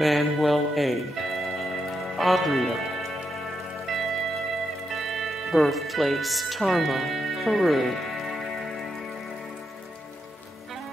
Manuel A. Odria. Birthplace Tarma, Peru.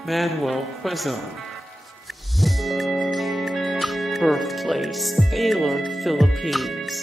Manuel Quezon. Birthplace Baler, Philippines.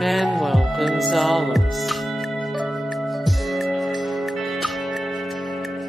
Manuel Gonzalez.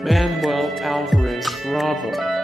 Manuel Alvarez Bravo.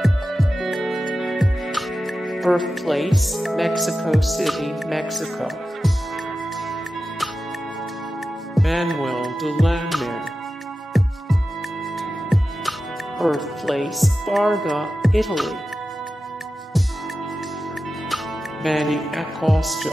Birthplace Mexico City, Mexico. Manuel de Delamere. Birthplace Barga, Italy. Manny Acosta.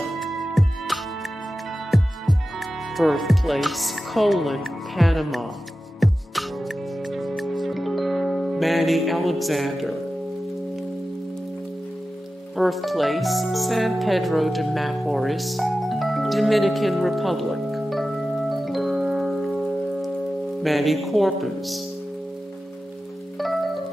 Birthplace Colon, Panama. Manny Alexander. Birthplace San Pedro de Macorís, Dominican Republic. Manny Corpas.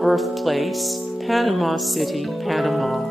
Birthplace Panama City, Panama.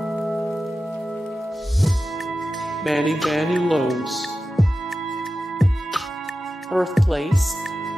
Manny Banuelos. Birthplace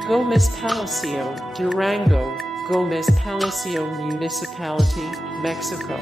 Gomez Palacio, Durango, Gomez Palacio Municipality, Mexico.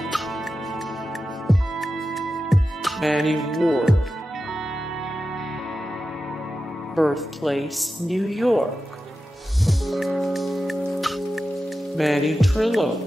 Manny Ward. Birthplace New York. Manny Trillo.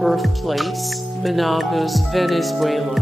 Birthplace Monagas, Venezuela.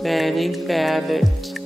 Manny Babbitt.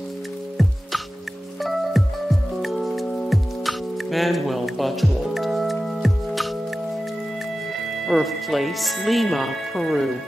Manuel Buchwald. Birthplace Lima, Peru.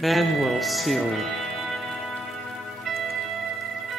Manuel Siri.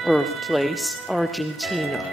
Birthplace Argentina.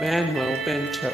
Manuel Bento.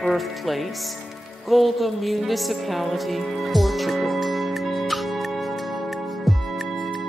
Birthplace Golegã Municipality, Portugal.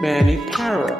Manny Parra.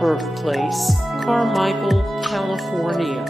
Birthplace Carmichael, California.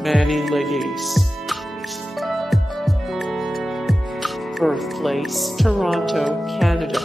Manny Legace. Birthplace Toronto, Canada.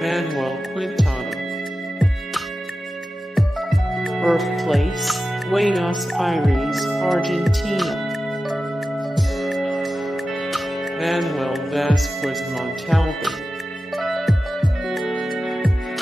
Manuel Quintana. Birthplace Buenos Aires, Argentina. Manuel Vázquez Montalbán.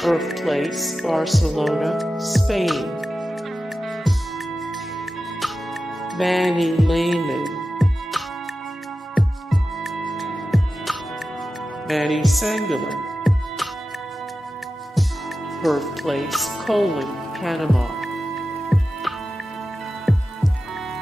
Birthplace Barcelona, Spain. Manny Lehman. Manny Sanguillén. Birthplace Colon, Panama.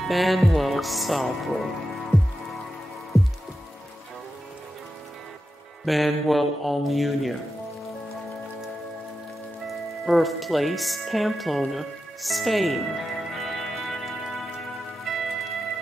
Manuel Salvo. Manuel Almunia. Birthplace Pamplona, Spain.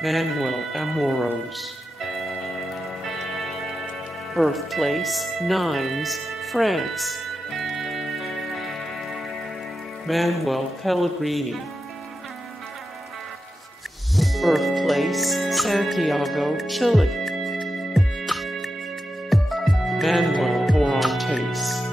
Manuel Amoros. Birthplace Nimes, France. Manuel Pellegrini. Birthplace Santiago, Chile. Manuel Orantes.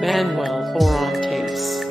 Manuel Orantes.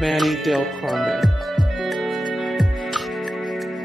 Manny Del Carmen.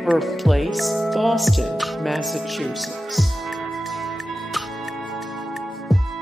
Birthplace Boston, Massachusetts.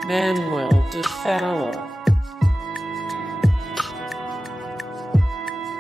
Manuel de Falla.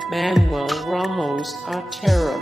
Manuel Ramos Otero.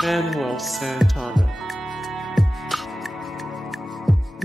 Manuel Santana.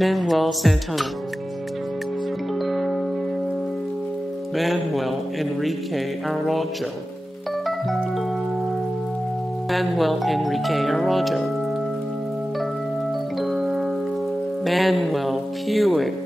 Manuel Santana. Manuel Enrique Araujo. Manuel Enrique Araujo. Manuel Puig.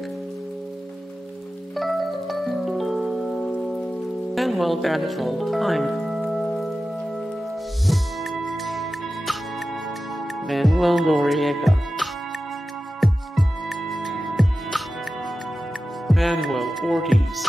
Manuel Battle Time. Manuel Noriega. Manuel Ortiz.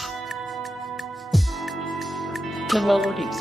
Manuel Ortiz.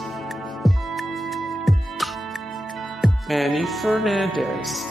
Manny Fernandez.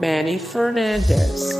Manny Fernandez.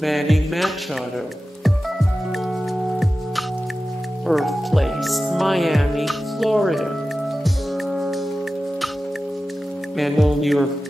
Manny Machado. Birthplace, Miami, Florida. Manuel Neuer.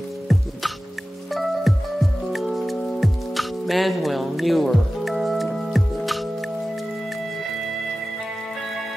Manuel Neuer.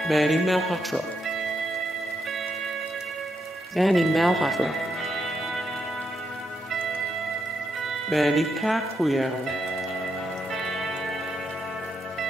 Manny Malhotra. Manny Malhotra. Manny Pacquiao.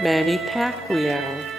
Manny Pacquiao.